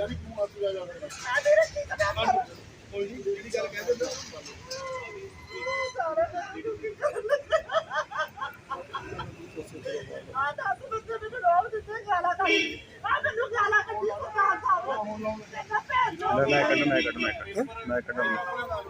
ਜਾਨੀ ਕਿਉਂ ਆਸੂ ਜਾ ਜਾਵੇ ਮੈਂ ਤੇਰੇ ਕੀ ਕਰਿਆ ਕਰ। ਕੋਈ ਨਹੀਂ ਜਿਹੜੀ ਗੱਲ ਕਹਿੰਦੇ ਤਾਂ ਸਾਰਾ ਦਿਨ ਤੂੰ ਕੀ ਕਰਨਾ ਆ ਦੱਸ ਬੱਚੇ ਮੈਨੂੰ ਰੋਲ ਦਿੱਤੇ ਗਾਲਾਂ ਕੱਢ। ਆ ਮੈਨੂੰ ਗਾਲਾਂ ਕੱਢੀ ਸਰਕਾਰ ਸਾਹਿਬ ਮੈਂ ਕੱਢ ਮੈਂ ਕੱਢ ਮੈਂ ਕੱਢ। ਮੈਂ ਕੱਢ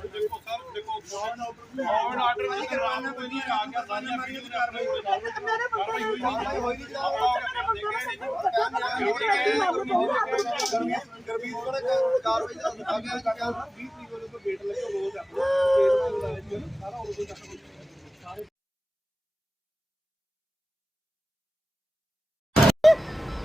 ਦੇਖੋ ਸਰ ਦੇਖੋ ਗਵਰਨਮੈਂਟ ਆਰਡਰ ਨਹੀਂ ਕਰਵਾਉਣਾ ਕੋਈ ਨਹੀਂ ਆ ਗਿਆ ਸਾਰੀਆਂ ਵੀਡੀਓ ਦੀ ਕਾਰਵਾਈ ਹੋਈ ਮੇਰੇ ਬੰਦੇ ਨੂੰ ਕਾਰਵਾਈ ਹੋਈ ਨਹੀਂ।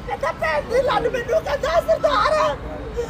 ਕਹਿੰਦਾ ਭੈਣ ਦੀ ਲੱਡ ਮੈਨੂੰ ਕਹਿੰਦਾ ਸਰਦਾਰ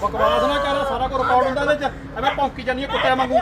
ਬਕਵਾਸ ਨਾ ਕਰ ਸਾਰਾ ਕੁਝ ਰਿਕਾਰਡ ਹੁੰਦਾ ਇਹਦੇ ਚ ਐਵੇਂ ਭੌਂਕੀ ਜਾਂਦੀ ਹੈ ਕੁੱਤਿਆਂ ਵਾਂਗੂ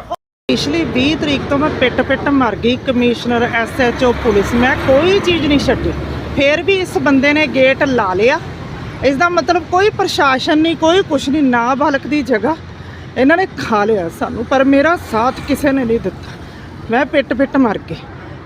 ਪਿਛਲੀ 20 ਤਰੀਕ ਤੋਂ ਮੈਂ ਪਿੱਟ ਪਿੱਟ ਮਰ ਗਈ ਕਮਿਸ਼ਨਰ ਐਸਐਚਓ ਪੁਲਿਸ। ਮੈਂ ਕੋਈ ਚੀਜ਼ ਨਹੀਂ ਛੱਡੀ। ਫਿਰ ਵੀ ਇਸ ਬੰਦੇ ਨੇ ਗੇਟ ਲਾ ਲਿਆ। ਇਸ ਦਾ ਮਤਲਬ ਕੋਈ ਪ੍ਰਸ਼ਾਸਨ ਨਹੀਂ, ਕੋਈ ਕੁਛ ਨਹੀਂ, ਨਾ ਬਲਕ ਦੀ ਜਗ੍ਹਾ। ਇਹਨਾਂ ਨੇ ਖਾ ਲਿਆ ਸਾਨੂੰ, ਪਰ ਮੇਰਾ ਸਾਥ ਕਿਸੇ ਨੇ ਨਹੀਂ ਦਿੱਤਾ। ਮੈਂ ਪਿੱਟ ਪਿੱਟ ਮਰ ਕੇ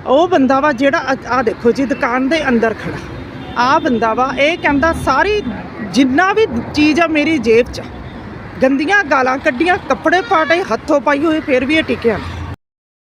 ਉਹ ਬੰਦਾ ਵਾ ਜਿਹੜਾ ਆ ਦੇਖੋ ਜੀ, ਦੁਕਾਨ ਦੇ ਅੰਦਰ ਖੜਾ। ਆ ਬੰਦਾ ਵਾ, ਇਹ ਕਹਿੰਦਾ ਸਾਰੀ ਜਿੰਨਾ ਵੀ ਚੀਜ਼ ਆ ਮੇਰੀ ਜੇਬ 'ਚ, ਗੰਦੀਆਂ ਗਾਲਾਂ ਕੱਢੀਆਂ, ਕੱਪੜੇ ਪਾਟੇ, ਹੱਥੋਂ ਪਾਈ ਹੋਏ ਫਿਰ ਵੀ ਇਹ ਟਿਕਿਆ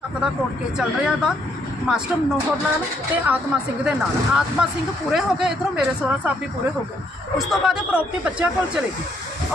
ਤੱਕ ਦਾ ਕੋਰਟ ਚੱਲ ਰਿਹਾ ਦਾ ਮਾਸਟਰ ਮਨੋਹਰ ਲਾਲ ਤੇ ਆਤਮਾ ਸਿੰਘ ਦੇ ਨਾਲ। ਆਤਮਾ ਸਿੰਘ ਪੂਰੇ ਹੋ ਗਏ, ਇਧਰੋਂ ਮੇਰੇ ਸੋਹਰਾ ਸਾਹਿਬ ਵੀ ਪੂਰੇ ਹੋ ਗਏ। ਉਸ ਤੋਂ ਬਾਅਦ ਇਹ ਪ੍ਰਾਪਰਟੀ ਬੱਚਿਆਂ ਕੋਲ ਚਲੇ ਗਈ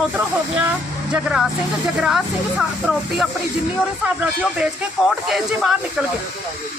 ਉਧਰੋਂ ਹੋ ਗਿਆ ਜਗਰਾਜ ਸਿੰਘ। ਜਗਰਾਜ ਸਿੰਘ ਪ੍ਰਾਪਰਟੀ ਆਪਣੀ ਜਿੰਨੀ ਉਹਦੇ ਹਿਸਾਬ ਨਾਲ ਸੀ, ਉਹ ਵੇਚ ਕੇ ਕੋਰਟ ਕੇਸ 'ਚ ਬਾਹਰ ਨਿਕਲ ਗਿਆ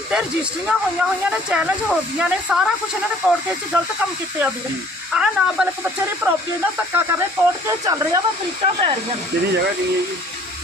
ਤੇ ਰਜਿਸਟਰੀਆਂ ਹੋਈਆਂ ਹੋਈਆਂ ਨੇ ਚੈਲੰਜ ਹੋ ਗਈਆਂ ਨੇ, ਸਾਰਾ ਕੁਝ ਇਹਨਾਂ ਨੇ ਕੋਰਟ ਕੇਸ 'ਚ ਗਲਤ ਕੰਮ ਕੀਤੇ ਆ ਵੀਰੇ ਆਹ ਨਾ ਬਲਕ ਬੱਚੇ ਦੀ ਪ੍ਰਾਪਰਟੀ ਨਾਲ ਧੱਕਾ ਕਰ ਰਹੇ ਕੋਰਟ ਕੇਸ ਚੱਲ ਰਿਹਾ ਵਾ ਫਰੀਕਾਂ ਪੈ ਰਹੀਆਂ ਨੇ। ਕਿਹਦੀ ਜਗ੍ਹਾ ਕਿੰਨੀ ਹੈ ਜੀ?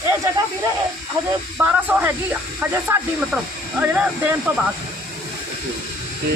ਇਹ ਜਗ੍ਹਾ ਵੀਰੇ ਇਹ ਹਜੇ 1200 ਹੈਗੀ ਆ। ਹਜੇ ਸਾਡੀ ਮਤਲਬ ਜਿਹੜਾ ਦੇਣ ਤੋਂ ਬਾਅਦ।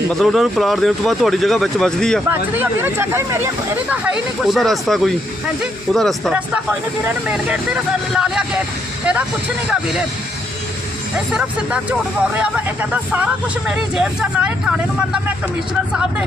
ਮਤਲਬ ਉਹਨਾਂ ਨੂੰ ਪਲਾਟ ਦੇਣ ਤੋਂ ਬਾਅਦ ਤੁਹਾਡੀ ਜਗ੍ਹਾ ਵਿੱਚ ਵੱਜਦੀ ਆ? ਬਚਦੀ ਆ ਵੀਰੇ ਜਗ੍ਹਾ ਹੀ ਮੇਰੀ ਆ, ਇਹਦੀ ਤਾਂ ਹੈ ਹੀ ਨਹੀਂ ਕੁਛ। ਉਹਦਾ ਰਸਤਾ ਕੋਈ? ਹਾਂਜੀ। ਉਹਦਾ ਰਸਤਾ? ਰਸਤਾ ਕੋਈ ਨਹੀਂ ਵੀਰੇ ਨੇ ਮੇਨ ਗੇਟ ਤੇ ਰਸਤਾ ਲਾ ਲਿਆ ਗੇਟ ਇਹਦਾ ਕੁਛ ਨਹੀਂਗਾ ਵੀਰੇ। ਇਹ ਸਿਰਫ ਸਿੱਧਾ ਝੂਠ ਬੋਲ ਰਿਹਾ ਵਾ। ਇਹ ਕਹਿੰਦਾ ਸਾਰਾ ਕੁਝ ਮੇਰੀ ਜੇਬ 'ਚ ਆ, ਨਾ ਇਹ ਥਾਣੇ ਨੂੰ ਮੰਨਦਾ ਮੈਂ ਕਮਿਸ਼ਨਰ ਸਾਹਿਬ ਦੇ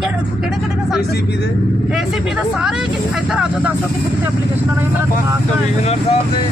ਕਿਹੜੇ ਕਿਹੜੇ ਕਿਹੜੇ ਨੇ ਸਾਹਿਬ ਏਸੀਪੀ ਦੇ? ਏਸੀਪੀ ਦੇ ਸਾਰੇ ਕਿ- ਇੱਧਰ ਆ ਜਾਓ ਦੱਸੋ ਕਿੱਥੇ ਕਿੱਥੇ ਐਪਲੀਕੇਸ਼ਨ ਆਣੀ ਮੇਰਾ ਦਿਮਾਗ ਖਰਾਬ ਹੈ। ਕਮਿਸ਼ਨਰ ਸਾਹਿਬ ਦੇ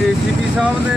ਏਸੀਪੀ ਸਾਹਿਬ ਦੇ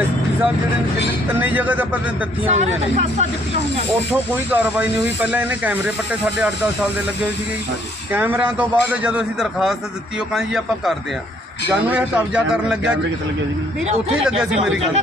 ਐਸਪੀ ਸਾਹਿਬ ਜਿਹੜੇ ਨੇ ਤਿੰਨ- ਤਿੰਨੇ ਜਗ੍ਹਾ ਤੇ ਆਪਾਂ ਨੇ ਦਿੱਤੀਆਂ ਸਾਰੇ ਹੋਈਆਂ ਨੇ ਜੀ। ਦਰਖਾਸਤਾਂ ਦਿੱਤੀਆਂ ਹੋਈਆਂ ਨੇ। ਉੱਥੋਂ ਕੋਈ ਕਾਰਵਾਈ ਨਹੀਂ ਹੋਈ ਪਹਿਲਾਂ ਇਹਨੇ ਕੈਮਰੇ ਪੱਟੇ ਸਾਡੇ 8-10 ਸਾਲ ਦੇ ਲੱਗੇ ਹੋਏ ਸੀਗੇ ਜੀ। ਕੈਮਰਿਆਂ ਤੋਂ ਬਾਅਦ ਜਦੋਂ ਅਸੀਂ ਦਰਖਾਸਤ ਦਿੱਤੀ ਉਹ ਕਹਿੰਦੇ ਜੀ ਆਪਾਂ ਕਰਦੇ ਆ ਜਾਨੂੰ ਇਹ ਕਬਜ਼ਾ ਕਰਨ ਲੱਗਿਆ ਉੱਥੇ ਹੀ ਲੱਗਿਆ ਸੀ ਮੇਰੀ ਗੱਲ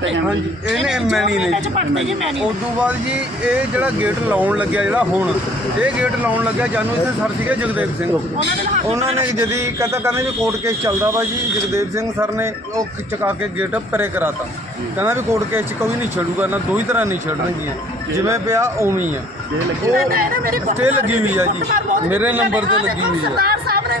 ਤੇ। ਹਾਂਜੀ ਇਹਨੇ ਮੈਣੀ ਨੇ ਉਸ ਤੋਂ ਬਾਅਦ ਜੀ ਇਹ ਜਿਹੜਾ ਗੇਟ ਲਾਉਣ ਲੱਗਿਆ ਜਿਹੜਾ ਹੁਣ ਇਹ ਗੇਟ ਲਾਉਣ ਲੱਗਿਆ ਜਾਨੂੰ ਇੱਥੇ ਸਰ ਸੀਗੇ ਜਗਦੇਵ ਸਿੰਘ। ਉਹਨਾਂ ਨੇ ਜਦੀ ਕਹਤਾ ਕਹਿੰਦੇ ਵੀ ਕੋਰਟ ਕੇਸ ਚੱਲਦਾ ਵਾ ਜੀ ਜਗਦੇਵ ਸਿੰਘ ਸਰ ਨੇ ਉਹ ਚਕਾ ਕੇ ਗੇਟ ਪਰੇ ਕਰਾਤਾ। ਕਹਿੰਦਾ ਵੀ ਕੋਰਟ ਕੇਸ ਚ ਕੋਈ ਨਹੀਂ ਛੱਡੂਗਾ ਨਾ ਦੋ ਹੀ ਤਰ੍ਹਾਂ ਨਹੀਂ ਛੱਡਣਗੀਆਂ। ਜਿਵੇਂ ਪਿਆ ਉਵੇਂ ਹੀ ਆ। stay ਲੱਗੀ ਹੋਈ ਆ ਜੀ। ਮੇਰੇ। ਨੰਬਰ ਤੇ ਲੱਗੀ ਹੋਈ ਆ। ਸਰਦਾਰ ਸਾਹਿਬ ਨੇ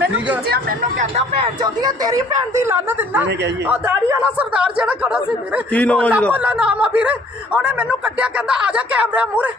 ਮੈਨੂੰ। ਖਿੱਚਿਆ ਮੈਨੂੰ ਕਹਿੰਦਾ ਭੈਣ ਚੋਦੀ ਆ ਤੇਰੀ ਭੈਣ ਦੀ ਲੰਨ ਦਿੰਦਾ ਕਿਹਨੇ ਕਿਹਾ ਜੀ ਇਹ? ਉਹ ਦਾੜੀ ਵਾਲਾ ਸਰਦਾਰ ਜਿਹੜਾ ਖੜਾ ਸੀ ਵੀਰੇ ਕੀ ਨਾਮ ਆ ਜਿਹਦਾ? ਭੋਲਾ ਨਾਮ ਆ ਵੀਰੇ ਉਹਨੇ ਮੈਨੂੰ ਕੱਢਿਆ ਕਹਿੰਦਾ ਆ ਜਾ ਕੈਮਰੇ ਮੂਹਰੇ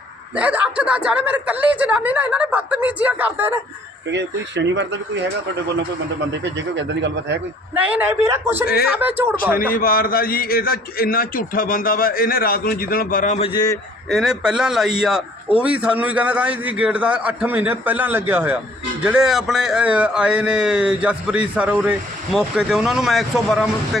ਤੇ ਅੱਠ ਦਾ ਜਾਣੇ ਮੇਰੇ ਕੱਲੀ ਜਨਾਨੀ ਨਾਲ ਇਹਨਾਂ ਨੇ ਬਦਤਮੀਜ਼ੀਆਂ ਕਰਦੇ ਨੇ ਕਿਉਂਕਿ ਕੋਈ ਸ਼ਨੀਵਾਰ ਦਾ ਵੀ ਕੋਈ ਹੈਗਾ ਤੁਹਾਡੇ ਕੋਲੋਂ ਕੋਈ ਬੰਦੇ ਬੰਦੇ ਭੇਜੇ ਕੋਈ ਇਦਾਂ ਦੀ ਗੱਲਬਾਤ ਹੈ ਕੋਈ ਨਹੀਂ ਨਹੀਂ ਵੀਰੇ ਕੁਛ ਨਹੀਂ ਸਾਬੇ ਝੂਠ ਬੋਲਦਾ ਸ਼ਨੀਵਾਰ ਦਾ ਜੀ ਇਹ ਤਾਂ ਇੰਨਾ ਝੂਠਾ ਬੰਦਾ ਵਾ ਇਹਨੇ ਰਾਤ ਨੂੰ ਜਿੱਦਣ 12 ਵਜੇ ਇਹਨੇ ਪਹਿਲਾਂ ਲਾਈ ਆ ਉਹ ਵੀ ਸਾਨੂੰ ਹੀ ਕਹਿੰਦਾ ਕਹਿੰਦਾ ਜੀ ਗੇਟ ਦਾ 8 ਮਹੀਨੇ ਪਹਿਲਾਂ ਲੱਗਿਆ ਹੋਇਆ। ਜਿਹੜੇ ਆਪਣੇ ਅਹ, ਆਏ ਨੇ ਜਸਪ੍ਰੀਤ ਸਰ ਉਰੇ ਮੌਕੇ ਤੇ ਉਹਨਾਂ ਨੂੰ ਮੈਂ 112 ਤੇ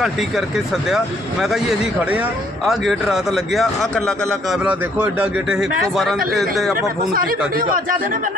ਘੰਟੀ ਕਰਕੇ ਸੱਦਿਆ। ਮੈਂ ਕਿਹਾ ਜੀ ਅਸੀਂ ਖੜੇ ਆ ਆਹ ਗੇਟ ਰਾਤ ਲੱਗਿਆ ਆਹ ਕੱਲਾ ਕੱਲਾ ਕਾਬਲਾ ਦੇਖੋ ਐਡਾ ਗੇਟ ਇਹ 112 ਤੇ ਤੇ ਆਪਾਂ ਫੋਨ ਕੀਤਾ ਸੀਗਾ।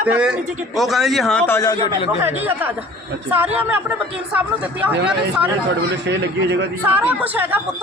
ਤੇ ਉਹ ਕਹਿੰਦੇ ਜੀ ਹਾਂ ਤਾਜ਼ਾ ਗੇਟ ਲੱਗਿਆ। ਹੈਗੀ ਆ ਤਾਜ਼ਾ ਸਾਰੀਆਂ ਮੈਂ ਆਪਣੇ ਵਕੀਲ ਸਾਹਿਬ ਨੂੰ ਦਿੱਤੀਆਂ ਹੋਈਆਂ ਨੇ ਸਾਰੇ ਤੁਹਾਡੇ ਵੱਲੋਂ ਛੇ ਲੱਗੀ ਹੋਈ ਜਗ੍ਹਾ ਦੀ। ਸਾਰਾ ਕੁਝ ਹੈਗਾ ਪੁੱਤ।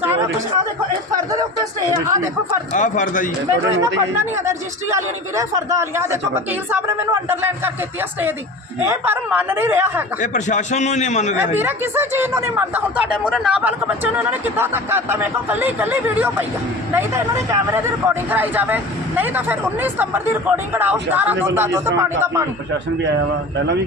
ਸਾਰਾ ਕੁਝ ਆ ਦੇਖੋ ਇਹ ਫਰਦ ਦੇ ਉੱਤੇ ਸਟੇ ਆ ਆਹ ਦੇਖੋ ਫਰਦ। ਆਹ ਫਰਦਾ ਜੀ। ਮੈਨੂੰ ਇਹਨਾਂ ਪੜਨਾ ਨਹੀਂ ਆਦਾ ਰਜਿਸਟਰੀ ਵਾਲੀ ਨਹੀਂ ਵੀਰੇ ਫਰਦਾ ਵਾਲੀ ਆ ਦੇਖੋ ਵਕੀਲ ਸਾਹਿਬ ਨੇ ਮੈਨੂੰ ਅੰਡਰਲਾਈਨ ਕਰਕੇ ਦਿੱਤੀ ਆ ਸਟੇ ਦੀ। ਇਹ ਪਰ ਮੰਨ ਨਹੀਂ ਰਿਹਾ ਹੈਗਾ। ਇਹ ਪ੍ਰਸ਼ਾਸਨ ਨੂੰ ਹੀ ਨਹੀਂ ਮੰਨ ਇਹ ਰਿਹਾ ਜੀ ਵੀਰੇ ਕਿਸੇ ਚੀਜ਼ ਨੂੰ ਨਹੀਂ ਮੰਨਦਾ। ਹੁਣ ਤੁਹਾਡੇ ਮੂਹਰੇ ਨਾਬਾਲਗ ਬੱਚੇ ਨੂੰ ਇਹਨਾਂ ਨੇ ਕਿੱਦਾਂ ਤੱਕ ਕਰਤਾ? ਮੇਰੇ ਕੋਲ ਕੱਲੀ ਕੱਲੀ ਵੀਡੀਓ ਪਈ ਆ। ਨਹੀਂ ਤਾਂ ਇਹਨਾਂ ਦੇ ਕੈਮਰੇ ਦੀ ਰਿਕਾਰਡਿੰਗ ਕਰਾਈ ਜਾਵੇ। ਨਹੀਂ ਤਾਂ ਫਿਰ 19 ਸਤੰਬਰ ਦੀ ਰਿਕਾਰਡਿੰਗ ਕਢਾਓ 17 ਦੁੱਧ ਦਾ ਦੁੱਧ ਪਾਣੀ ਦਾ ਪਾਣੀ। ਪ੍ਰਸ਼ਾਸਨ ਵੀ ਆਇਆ ਵਾ। ਪਹਿਲਾਂ ਵੀ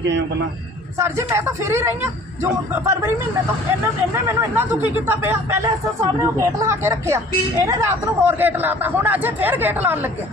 ਗਏ ਹੋ ਪਹਿਲਾਂ? ਸਰ ਜੀ, ਮੈਂ ਤਾਂ ਫਿਰ ਹੀ ਰਹੀ ਹਾਂ। ਜੋ ਫਰਵਰੀ ਮਹੀਨੇ ਤੋਂ ਇਹਨੇ ਇਹਨੇ ਮੈਨੂੰ ਇੰਨਾ ਦੁਖੀ ਕੀਤਾ ਪਿਆ। ਪਹਿਲੇ ਐਸਐਸ ਸਾਹਿਬ ਨੇ ਉਹ ਗੇਟ ਲਾ ਕੇ ਰੱਖਿਆ। ਇਹਨੇ ਰਾਤ ਨੂੰ ਹੋਰ ਗੇਟ ਲਾਤਾ। ਹੁਣ ਅੱਜ ਇਹ ਫਿਰ ਗੇਟ ਲਾਉਣ ਲੱਗਿਆ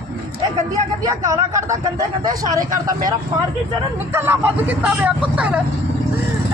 ਇਹ ਗੰਦੀਆਂ ਗੰਦੀਆਂ ਗਾਲਾਂ ਕੱਢਦਾ, ਗੰਦੇ ਗੰਦੇ ਇਸ਼ਾਰੇ ਕਰਦਾ। ਮੇਰਾ ਮਾਰਕੀਟ ਜਿਹੜਾ ਨਿਕਲਣਾ ਬੰਦ ਕੀਤਾ ਪਿਆ, ਕੁੱਤੇ ਨੇ।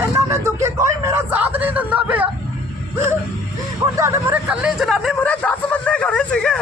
ਇੰਨਾ ਮੈਂ ਦੁਖੀ, ਕੋਈ ਮੇਰਾ ਸਾਥ ਨਹੀਂ ਦਿੰਦਾ ਪਿਆ। ਹੁਣ ਤੁਹਾਡੇ ਮੂਹਰੇ ਕੱਲੀ ਜਨਾਨੀ, ਮੂਹਰੇ 10 ਬੰਦੇ ਖੜੇ ਸੀਗੇ।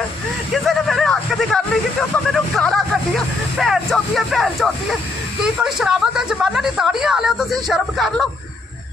ਕਿਸੇ ਨੇ ਮੇਰੇ ਹੱਕ ਦੀ ਗੱਲ ਨਹੀਂ ਕੀਤੀ। ਉਹ ਤਾਂ ਮੈਨੂੰ ਗਾਲਾਂ ਕੱਢੀਆਂ। ਭੈਣ ਚੋਦੀ ਹੈ, ਭੈਣ ਚੋਦੀ ਹੈ। ਕੀ ਕੋਈ ਸ਼ਰਾਬਤ ਦਾ ਜ਼ਮਾਨਾ ਨਹੀਂ ਦਾੜੀਆਂ ਵਾਲਿਓ ਤੁਸੀਂ ਸ਼ਰਮ ਕਰ ਲਓ।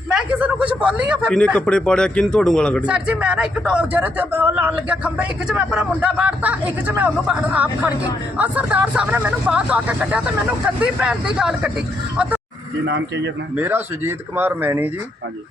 ਮੈਂ ਕਿਸੇ ਨੂੰ ਕੁਝ ਬੋਲੀ ਆ ਫਿਰ ਕਿਹਨੇ ਮੈਂ- ਕੱਪੜੇ ਪਾੜਿਆ? ਕਿਹਨੇ ਤੁਹਾਨੂੰ ਗਾਲਾਂ ਕੱਢੀਆਂ? ਸਰ ਜੀ ਮੈਂ ਨਾ ਇੱਕ ਟੋਲ ਜਿਹੜੇ ਤੇ ਉਹ ਲਾਉਣ ਲੱਗਿਆ ਖੰਭੇ। ਇੱਕ 'ਚ ਮੈਂ ਆਪਣਾ ਮੁੰਡਾ ਬਾੜਤਾ ਇੱਕ 'ਚ ਮੈਂ ਉਹਨੂੰ ਬਾੜ ਆਪ ਖੜ ਗਈ ਔਰ ਸਰਦਾਰ ਸਾਹਿਬ ਨੇ ਮੈਨੂੰ ਬਾਹਰ ਤੋਂ ਆ ਕੇ ਕੱਢਿਆ ਤੇ ਮੈਨੂੰ ਗੰਦੀ ਭੈਣ ਦੀ ਗਾਲ ਕੱਢੀ। ਉਹ ਕੀ ਨਾਮ ਕੀ ਹੈ ਜੀ ਆਪਣਾ? ਮੇਰਾ ਸੁਜੀਤ ਕੁਮਾਰ ਮੈਣੀ ਜੀ। ਹਾਂਜੀ।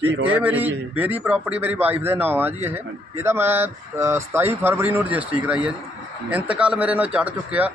ਕਿ ਕੀ ਰੌਲਾ ਇਹ ਕੀ ਹੈ ਮੇਰੀ ਇਹ? ਮੇਰੀ ਪ੍ਰਾਪਰਟੀ ਮੇਰੀ ਵਾਈਫ ਦੇ ਨਾਮ ਆ ਜੀ ਇਹ। ਇਹਦਾ ਮੈਂ ਅ, 27 ਫਰਵਰੀ ਨੂੰ ਰਜਿਸਟਰੀ ਕਰਾਈ ਹੈ ਜੀ। ਇੰਤਕਾਲ ਮੇਰੇ ਨਾਲ ਚੜ ਚੁੱਕਿਆ।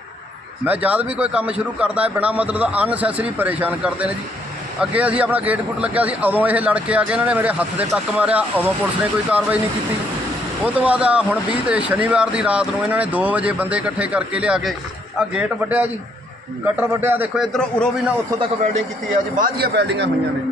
ਮੈਂ ਜਦ ਵੀ ਕੋਈ ਕੰਮ ਸ਼ੁਰੂ ਕਰਦਾ ਹੈ ਬਿਨਾ ਮਤਲਬ ਦਾ ਅਨਸੈਸਰੀ ਪਰੇਸ਼ਾਨ ਕਰਦੇ ਨੇ ਜੀ। ਅੱਗੇ ਅਸੀਂ ਆਪਣਾ ਗੇਟ ਗੁੱਟ ਲੱਗਿਆ ਸੀ ਉਦੋਂ ਇਹ ਲੜ ਕੇ ਆ ਕੇ ਇਹਨਾਂ ਨੇ ਮੇਰੇ ਹੱਥ ਦੇ ਟੱਕ ਮਾਰਿਆ ਉਦੋਂ ਪੁਲਿਸ ਨੇ ਕੋਈ ਕਾਰਵਾਈ ਨਹੀਂ ਕੀਤੀ। ਉਹ ਤੋਂ ਬਾਅਦ ਹੁਣ 20 ਤੇ ਸ਼ਨੀਵਾਰ ਦੀ ਰਾਤ ਨੂੰ ਇਹਨਾਂ ਨੇ 2 ਵਜੇ ਬੰਦੇ ਇਕੱਠੇ ਕਰਕੇ ਲਿਆ ਕੇ ਆ ਗੇਟ ਵੱਢਿਆ ਜੀ। ਕਟਰ ਵੱਢਿਆ ਦੇਖੋ ਇੱਧਰੋਂ ਉਰੋਂ ਵੀ ਨਾ ਉੱਥੋਂ ਤੱਕ ਵੈਲਡਿੰਗ ਕੀਤੀ ਆ ਜੀ ਬਾਅਦ ਦੀਆਂ ਵੈਲਡਿੰਗਾਂ ਹੋਈਆਂ ਨੇ।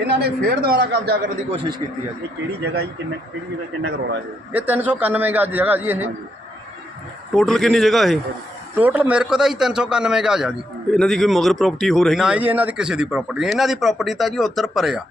ਇਹਨਾਂ ਨੇ ਫੇਰ ਦੁਬਾਰਾ ਕਬਜ਼ਾ ਕਰਨ ਦੀ ਕੋਸ਼ਿਸ਼ ਕੀਤੀ ਹੈ ਜੀ। ਇਹ ਕਿਹੜੀ ਜਗ੍ਹਾ ਜੀ ਕਿੰਨੇ ਕਿਹੜੀ ਜਗ੍ਹਾ ਕਿੰਨਾ ਕਰੋੜਾ ਇਹ ਇਹ 391 ਗਜ ਜਗ੍ਹਾ ਜੀ ਇਹ। ਟੋਟਲ ਕਿੰਨੀ ਜਗ੍ਹਾ ਇਹ? ਟੋਟਲ ਮੇਰੇ ਕੋਲ ਤਾਂ ਜੀ 391 ਗਜ ਆ ਜੀ। ਇਹਨਾਂ ਦੀ ਕੋਈ ਮਗਰ ਪ੍ਰਾਪਰਟੀ ਹੋ ਰਹੀ ਨਾ ਜੀ ਇਹਨਾਂ ਦੀ ਕਿਸੇ ਦੀ ਪ੍ਰਾਪਰਟੀ ਇਹਨਾਂ ਦੀ ਪ੍ਰਾਪਰਟੀ ਤਾਂ ਜੀ ਉੱਤਰ ਪਰੇ ਆ।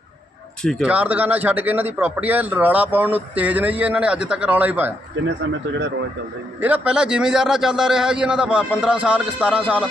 ਠੀਕ ਹੈ ਚਾਰ ਦੁਕਾਨਾਂ ਛੱਡ ਕੇ ਇਹਨਾਂ ਦੀ ਪ੍ਰਾਪਰਟੀ ਹੈ ਰੌਲਾ ਪਾਉਣ ਨੂੰ ਤੇਜ਼ ਨੇ ਜੀ ਇਹਨਾਂ ਨੇ ਅੱਜ ਤੱਕ ਰੌਲਾ ਹੀ ਪਾਇਆ। ਕਿੰਨੇ ਸਮੇਂ ਤੋਂ ਜਿਹੜੇ ਰੋਲੇ ਚੱਲ ਰਹੇ ਜੀ? ਇਹਦਾ ਪਹਿਲਾਂ ਜ਼ਿਮੀਂਦਾਰ ਨਾਲ ਚੱਲਦਾ ਰਿਹਾ ਜੀ ਇਹਨਾਂ ਦਾ ਬ- 15 ਸਾਲ ਕਿ 17 ਸਾਲ।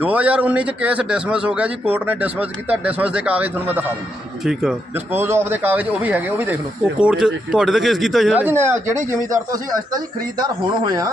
2019 ਚ ਕੇਸ ਡਿਸਮਿਸ ਹੋ ਗਿਆ ਜੀ ਕੋਰਟ ਨੇ ਡਿਸਮਿਸ ਕੀਤਾ ਡਿਸਮਿਸ ਦੇ ਕਾਗਜ਼ ਤੁਹਾਨੂੰ ਮੈਂ ਦਿਖਾ ਦੂੰ ਠੀਕ ਆ। ਡਿਸਪੋਜ਼ ਆਫ ਦੇ ਕਾਗਜ਼ ਉਹ ਵੀ ਹੈਗੇ ਉਹ ਵੀ ਦੇਖ ਲਓ। ਉਹ ਕੋਰਟ 'ਚ ਤੁਹਾਡੇ ਤੇ ਕੇਸ ਕੀਤਾ ਜੀ ਨੇ? ਜਿਹੜੀ ਜ਼ਿਮੀਂਦਾਰ ਤੋਂ ਅਸੀਂ ਤਾਂ ਜੀ ਖਰੀਦਦਾਰ ਹੁਣ ਹੋਏ ਆ।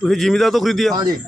ਤੁਸੀਂ ਜ਼ਿਮੀਦਾਰ ਤੋਂ ਖਰੀਦਿਆ? ਹਾਂਜੀ।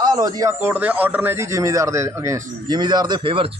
ਆ ਲੋ ਜੀ ਆ ਕੋਰਟ ਦੇ ਆਰਡਰ ਨੇ ਜੀ ਜ਼ਿਮੀਂਦਾਰ ਦੇ ਅਗੇਂਸਟ ਜ਼ਿਮੀਂਦਾਰ ਦੇ ਫੇਵਰ ਚ।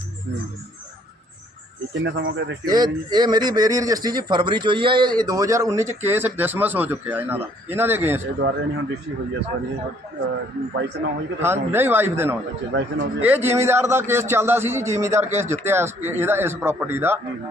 ਇਹ ਕਿੰਨੇ ਸਮਾਂ ਕੇ ਰਜਿਸਟਰੀ ਇਹ ਹੋਈ ਇਹ ਮੇਰੀ ਮੇਰੀ ਰਜਿਸਟਰੀ ਜੀ ਫਰਵਰੀ ਚ ਹੋਈ ਹੈ ਇਹ ਇਹ 2019 ਚ ਕੇਸ ਡਿਸਮਿਸ ਹੋ ਚੁੱਕਿਆ ਇਹਨਾਂ ਦਾ। ਇਹਨਾਂ ਦੇ ਅਗੇਂਸਟ ਇਹ ਦੁਆਰਾ ਨਹੀਂ ਹੁਣ ਰਜਿਸਟਰੀ ਹੋਈ ਹੈ ਇਸ ਵਾਰੀ ਨਾ ਹੋਈ ਕਿ ਹਾਂ ਨਹੀਂ ਵਾਈਫ ਦੇ ਨਾਮ ਅੱਛਾ ਬਾਈਸ ਨਾ ਹੋਈ ਇਹ ਜ਼ਿਮੀਂਦਾਰ ਦਾ ਕੇਸ ਚੱਲਦਾ ਸੀ ਜੀ ਜ਼ਿਮੀਂਦਾਰ ਕੇਸ ਜਿੱਤਿਆ ਇਸ ਇਹਦਾ ਇਸ ਪ੍ਰਾਪਰਟੀ ਦਾ।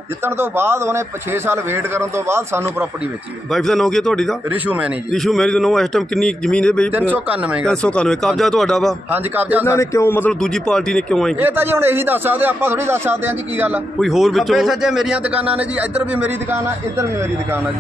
ਜਿੱਤਣ ਤੋਂ ਬਾਅਦ ਉਹਨੇ 6 ਸਾਲ ਵੇਟ ਕਰਨ ਤੋਂ ਬਾਅਦ ਸਾਨੂੰ ਪ੍ਰਾਪਰਟੀ ਵੇਚੀ ਵਾਈਫ ਦਾ ਨਾਮ ਕੀ ਹੈ ਤੁਹਾਡੀ ਦਾ? ਰਿਸ਼ੂ ਮੈਨੀ ਜੀ। ਰਿਸ਼ੂ ਮੈਰੀ ਦਾ ਨਾਮ ਇਸ ਟਾਈਮ ਕਿੰਨੀ ਜ਼ਮੀਨ ਹੈ ਬਈ? 391 ਗਾ 391 ਕਬਜ਼ਾ ਤੁਹਾਡਾ ਵਾ? ਹਾਂਜੀ ਕਬਜ਼ਾ ਇਹਨਾਂ ਨੇ ਕਿਉਂ ਮਤਲਬ ਦੂਜੀ ਪਾਰਟੀ ਨੇ ਕਿਉਂ ਆਈ? ਇਹ ਤਾਂ ਜੀ ਹੁਣ ਇਹੀ ਦੱਸ ਸਕਦੇ ਆਪਾਂ ਥੋੜੀ ਦੱਸ ਸਕਦੇ ਹਾਂ ਜੀ ਕੀ ਗੱਲ ਆ। ਕੋਈ ਹੋਰ ਖੱਬੇ ਵਿੱਚੋਂ ਸੱਜੇ ਮੇਰੀਆਂ ਦੁਕਾਨਾਂ ਨੇ ਜੀ ਇੱਧਰ ਵੀ ਮੇਰੀ ਦੁਕਾਨ ਆ ਇੱਧਰ ਵੀ ਮੇਰੀ ਦੁਕਾਨ ਆ ਜੀ।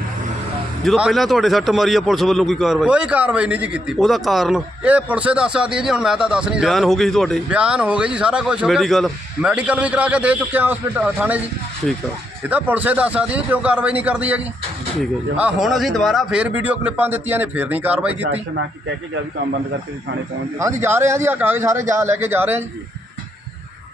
ਜਦੋਂ ਪਹਿਲਾਂ ਤੁਹਾਡੇ ਸੱਟ ਮਾਰੀ ਆ ਪੁਲਿਸ ਵੱਲੋਂ ਕੋਈ ਕਾਰਵਾਈ? ਕੋਈ ਕਾਰਵਾਈ ਨਹੀਂ ਜੀ ਕੀਤੀ। ਉਹਦਾ ਕਾਰਨ? ਇਹ ਪੁਲਿਸੇ ਦੱਸ ਸਕਦੀ ਹੈ ਜੀ ਹੁਣ ਮੈਂ ਤਾਂ ਦੱਸ ਨਹੀਂ ਬਿਆਨ ਸਕਦਾ। ਹੋ ਗਈ ਸੀ ਤੁਹਾਡੇ? ਬਿਆਨ ਹੋ ਗਏ ਜੀ ਸਾਰਾ ਕੁਝ ਹੋ ਗਿਆ। ਮੈਡੀਕਲ ਮੈਡੀਕਲ ਵੀ ਕਰਾ ਕੇ ਦੇ ਚੁੱਕਿਆ ਹਸਪੀਟਲ ਥਾਣੇ ਜੀ। ਠੀਕ ਆ। ਇਹ ਤਾਂ ਪੁਲਿਸੇ ਦੱਸ ਸਕਦੀ ਹੈ ਕਿਉਂ ਕਾਰਵਾਈ ਨਹੀਂ ਕਰਦੀ ਹੈਗੀ? ਠੀਕ ਹੈ ਜੀ। ਆ ਹੁਣ ਅਸੀਂ ਦੁਬਾਰਾ ਫੇਰ ਵੀਡੀਓ ਕਲਿੱਪਾਂ ਦਿੱਤੀਆਂ ਨੇ ਫੇਰ ਨਹੀਂ ਕਾਰਵਾਈ ਕੀਤੀ। ਆ ਕੇ ਕਹਿ ਕੇ ਗਿਆ ਵੀ ਕੰਮ ਬੰਦ ਕਰਕੇ ਤੁਸੀਂ ਥਾਣੇ ਪਹੁੰਚ ਜਾਓ ਹਾਂਜੀ ਜਾ ਰਹੇ ਹਾਂ ਜੀ ਆ ਕਾਗਜ਼ ਸਾਰੇ ਜਾ ਲੈ ਕੇ ਜਾ ਰਹੇ ਹਾਂ ਜੀ।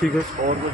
ਠੀਕ ਹੈ। ਹੋਰ ਕੁਝ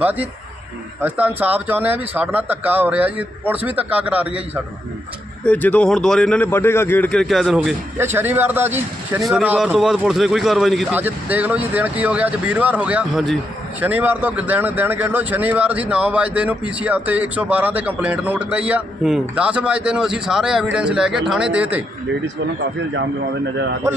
ਬਸ ਜੀ ਅਸੀਂ ਤਾਂ ਇਨਸਾਫ ਚਾਹੁੰਦੇ ਹਾਂ ਵੀ ਸਾਡੇ ਨਾਲ ਧੱਕਾ ਹੋ ਰਿਹਾ ਜੀ ਪੁਲਿਸ ਵੀ ਧੱਕਾ ਕਰਾ ਰਹੀ ਹੈ ਜੀ ਸਾਡੇ ਨਾਲ। ਇਹ ਜਦੋਂ ਹੁਣ ਦੁਬਾਰੇ ਇਹਨਾਂ ਨੇ ਵੱਢੇਗਾ ਗੇੜ ਕੇ ਕਿਆ ਦਿਨ ਹੋ ਗਏ? ਇਹ ਸ਼ਨੀਵਾਰ ਦਾ ਜੀ ਸ਼ਨੀਵਾਰ ਸ਼ਨੀਵਾਰ ਰਾਤ ਤੋਂ ਨੂੰ। ਬਾਅਦ ਪੁਲਿਸ ਨੇ ਕੋਈ ਕਾਰਵਾਈ ਨਹੀਂ ਕੀਤੀ। ਅੱਜ ਦੇਖ ਲਓ ਜੀ ਦਿਨ ਕੀ ਹੋ ਗਿਆ ਅੱਜ ਵੀਰਵਾਰ ਹੋ ਗਿਆ। ਹਾਂਜੀ। ਸ਼ਨੀਵਾਰ ਤੋਂ ਦਿਨ ਦਿਨ ਗਿਣ ਲਓ ਸ਼ਨੀਵਾਰ ਅਸੀਂ 9 ਵਜੇ ਨੂੰ ਪੀਸੀਆਰ ਤੇ 112 ਤੇ ਕੰਪਲੇਂਟ ਨੋਟ ਕਰਾਈ ਆ। ਹੂੰ। 10 ਵਜੇ ਨੂੰ ਅਸੀਂ ਸਾਰੇ ਐਵੀਡੈਂਸ ਲੈ ਕੇ ਥਾਣੇ ਦੇ ਤੇ ਲੇਡੀਜ਼ ਵੱਲੋਂ ਕਾਫੀ ਇਲਜ਼ਾਮ ਲਗਾਉਂਦੇ ਨਜ਼ਰ ਆ ਰਹੇ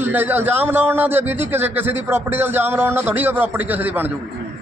ਲ- ਇਲਜ਼ਾਮ ਲਾਉਣ ਨਾਲ ਦੇ ਵੀਰ ਜੀ ਕਿਸੇ ਕਿਸੇ ਦੀ ਪ੍ਰਾਪਰਟੀ ਦਾ ਇਲਜ਼ਾਮ ਲਾਉਣ ਨਾਲ ਥੋੜੀ ਪ੍ਰਾਪਰਟੀ ਕਿਸੇ ਦੀ ਬਣ ਜੂਗੀ।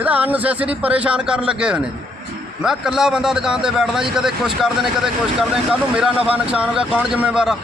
ਇਹ ਤਾਂ ਅਨਨੈਸੈਸਰੀ ਪਰੇਸ਼ਾਨ ਕਰਨ ਲੱਗੇ ਹੋਏ ਨੇ ਜੀ। ਮੈਂ ਇਕੱਲਾ ਬੰਦਾ ਦੁਕਾਨ ਤੇ ਬੈਠਦਾ ਜੀ ਕਦੇ ਖੁਸ਼ ਕਰਦੇ ਨੇ ਕਦੇ ਖੁਸ਼ ਕਰਦੇ ਨੇ। ਕੱਲ ਨੂੰ ਮੇਰਾ ਨਫਾ ਨੁਕਸਾਨ ਹੋ ਗਿਆ ਕੌਣ ਜ਼ਿੰਮੇਵਾਰ ਆ?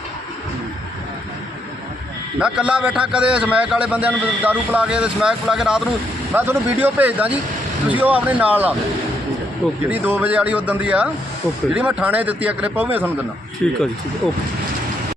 ਮੈਂ ਇਕੱਲਾ ਬੈਠਾ ਕਦੇ ਸਮੈਕ ਵਾਲੇ ਬੰਦਿਆਂ ਨੂੰ ਦਾਰੂ ਪਿਲਾ ਕੇ ਤੇ ਸਮੈਕ ਪਿਲਾ ਕੇ ਰਾਤ ਨੂੰ ਮੈਂ ਤੁਹਾਨੂੰ ਵੀਡੀਓ ਭੇਜਦਾ ਜੀ ਤੁਸੀਂ ਉਹ ਆਪਣੇ ਨਾਲ ਲਾ ਓਕੇ। ਜਿਹੜੀ 2 ਵਜੇ ਵਾਲੀ ਉਦੋਂ ਦੀ ਆ ਜਿਹੜੀ ਮੈਂ ਥਾਣੇ ਦਿੱਤੀ ਆ ਕਲਿੱਪ ਉਹ ਵੀ ਤੁਹਾਨੂੰ ਦਿੰਦਾ। ਠੀਕ ਆ ਜੀ ਠੀਕ ਓਕੇ।